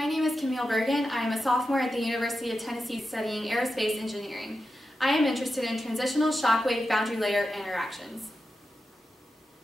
My name is Camille Bergin. I am a sophomore at the University of Tennessee studying aerospace engineering. I am interested in transitional shockwave boundary layer interactions.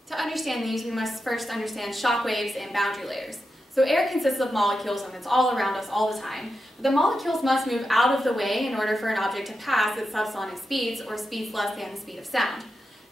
To understand these, we must first understand shock waves and boundary layers. So air consists of molecules and it's all around us all the time. The molecules must move out of the way in order for an object to pass at subsonic speeds or speeds less than the speed of sound.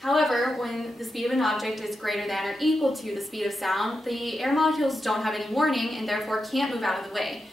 However, when the speed of an object is greater than or equal to the speed of sound, the air molecules don't have any warning and therefore can't move out of the way.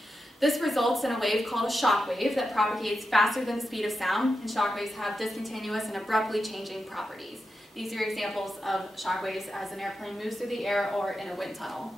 This results in a wave called a shock wave that propagates faster than the speed of sound, and shock waves have discontinuous and abruptly changing properties. These are examples of shock waves as an airplane moves through the air or in a wind tunnel.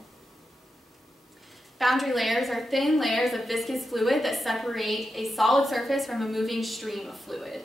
Boundary layers are thin layers of viscous fluid that separate a solid surface from a moving stream of fluid.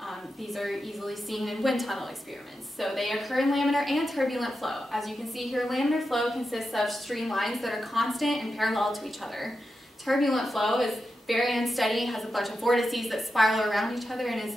Um, these are easily seen in wind tunnel experiments. So they occur in laminar and turbulent flow. As you can see here, laminar flow consists of streamlines that are constant and parallel to each other. Turbulent flow is very unsteady, has a bunch of vortices that spiral around each other, and is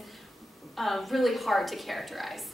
uh, really hard to characterize.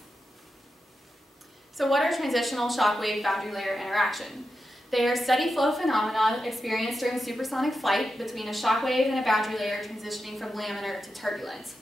So what are transitional shock wave boundary layer interaction? They are steady flow phenomena experienced during supersonic flight between a shock wave and a boundary layer transitioning from laminar to turbulent.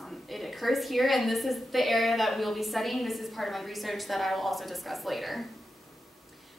Um, it occurs here, and this is the area that we'll be studying. This is part of my research that I will also discuss later.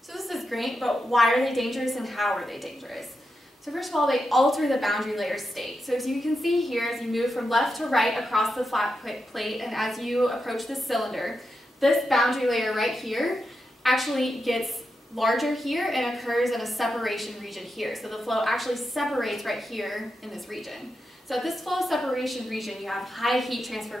So this is great, but why are they dangerous and how are they dangerous? So first of all, they alter the boundary layer state. So as you can see here, as you move from left to right across the flat plate, and as you approach the cylinder, this boundary layer right here actually gets larger here and occurs in a separation region here. So the flow actually separates right here in this region. So at this flow separation region, you have high heat transfer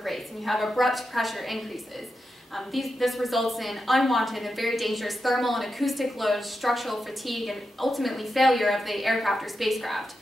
rates and you have abrupt pressure increases. Um, these, this results in unwanted and very dangerous thermal and acoustic loads, structural fatigue, and ultimately failure of the aircraft or spacecraft.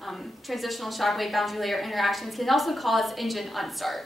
Um, transitional shockwave boundary layer interactions can also cause engine unstart.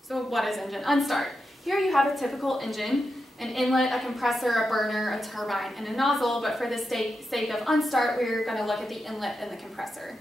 So what is engine unstart? Here you have a typical engine, an inlet, a compressor, a burner, a turbine, and a nozzle, but for the sake of unstart, we're going to look at the inlet and the compressor.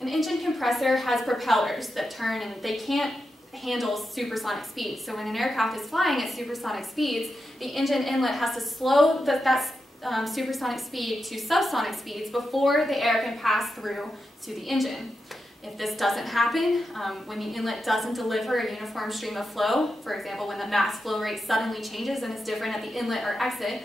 An engine compressor has propellers that turn and they can't handle supersonic speeds. So when an aircraft is flying at supersonic speeds, the engine inlet has to slow the, that um, supersonic speed to subsonic speeds before the air can pass through to the engine. If this doesn't happen, um, when the inlet doesn't deliver a uniform stream of flow, for example, when the mass flow rate suddenly changes and is different at the inlet or exit,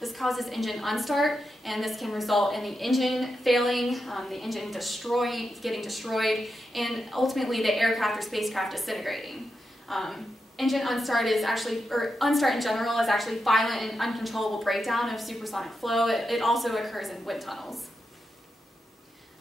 this causes engine unstart, and this can result in the engine failing, um, the engine destroying, getting destroyed, and ultimately the aircraft or spacecraft disintegrating. Um, engine unstart is actually, or unstart in general is actually violent and uncontrollable breakdown of supersonic flow. It, it also occurs in wind tunnels.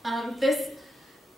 Um, this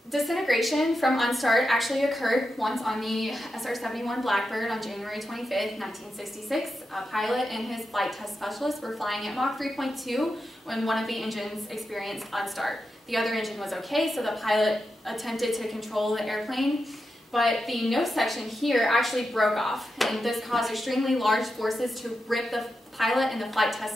Disintegration from unstart actually occurred once on the SR-71 Blackbird on January 25, 1966. A pilot and his flight test specialist were flying at Mach 3.2 when one of the engines experienced unstart. The other engine was okay, so the pilot attempted to control the airplane, but the nose section here actually broke off, and this caused extremely large forces to rip the pilot and the flight test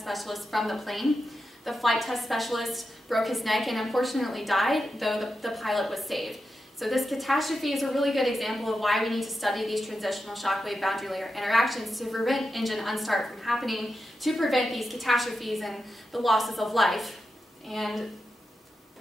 specialist from the plane. The flight test specialist broke his neck and unfortunately died, though the, the pilot was saved. So this catastrophe is a really good example of why we need to study these transitional shockwave boundary layer interactions to prevent engine unstart from happening, to prevent these catastrophes and the losses of life, and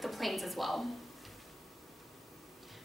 the planes as well.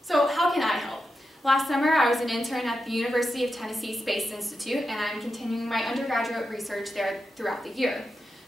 So how can I help? Last summer, I was an intern at the University of Tennessee Space Institute, and I'm continuing my undergraduate research there throughout the year.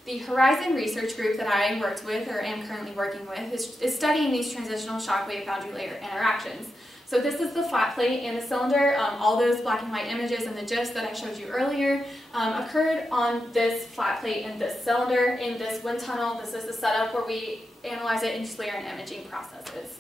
The Horizon Research Group that I worked with, or am currently working with, is, is studying these transitional shockwave boundary layer interactions. So this is the flat plate and the cylinder. Um, all those black and white images and the GIFs that I showed you earlier um, occurred on this flat plate and this cylinder in this wind tunnel. This is the setup where we analyze it in layer and imaging processes.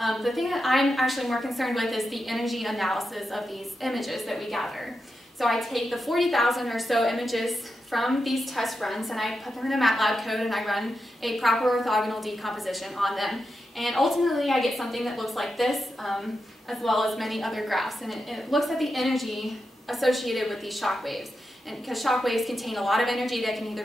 Um, the thing that I'm actually more concerned with is the energy analysis of these images that we gather. So I take the 40,000 or so images from these test runs and I put them in a MATLAB code and I run a proper orthogonal decomposition on them. And ultimately I get something that looks like this, um, as well as many other graphs. And it, it looks at the energy associated with these shock waves. And because shock waves contain a lot of energy that can either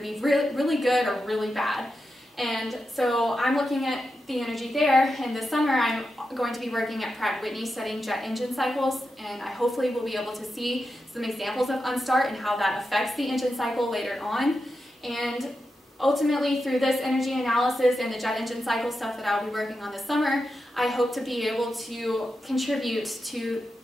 be really, really good or really bad. And so I'm looking at the energy there, and this summer I'm going to be working at Pratt Whitney studying jet engine cycles, and I hopefully will be able to see some examples of unstart and how that affects the engine cycle later on. And Ultimately, through this energy analysis and the jet engine cycle stuff that I'll be working on this summer, I hope to be able to contribute to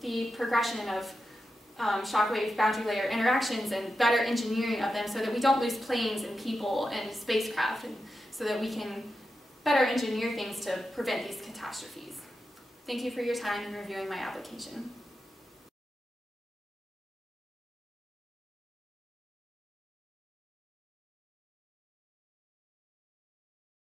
the progression of um, shockwave boundary layer interactions and better engineering of them so that we don't lose planes and people and spacecraft and so that we can better engineer things to prevent these catastrophes. Thank you for your time in reviewing my application.